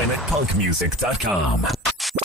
PlanetPunkMusic.com.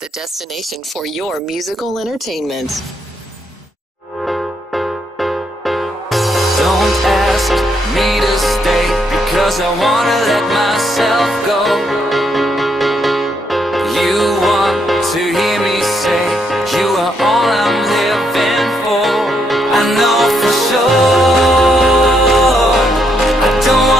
The destination for your musical entertainment. Don't ask me to stay because I want to let myself go.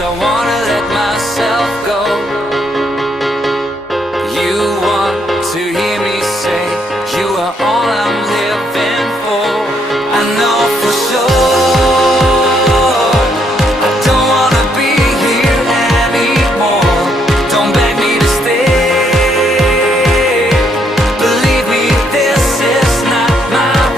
I wanna let my